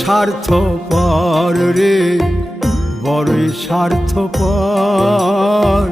স্বার্থ পর রে, বড়ই স্বার্থ পর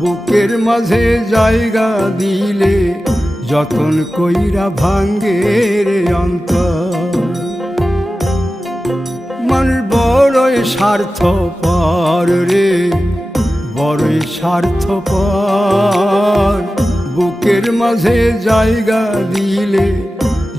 বুকের মাঝে জায়গা দিলে যতন কইরা ভাঙ্গে রে অন্তর। মানুষ বড়ই স্বার্থ পর রে, বড়ই স্বার্থ পর বুকের মাঝে জায়গা দিলে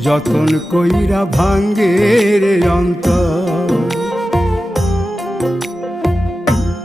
যতন কইরা ভাঙ্গে রে অন্তর।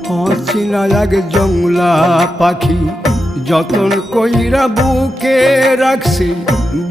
অচিনা জংলা পাখি, যতন কইরা বুকে রাখছি,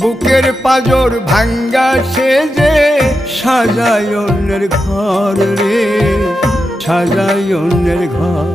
বুকের পাজর ভাঙ্গা সে যে সাজায় অন্যের ঘর রে সাজায় অন্যের ঘর।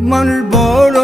মানুষ বড়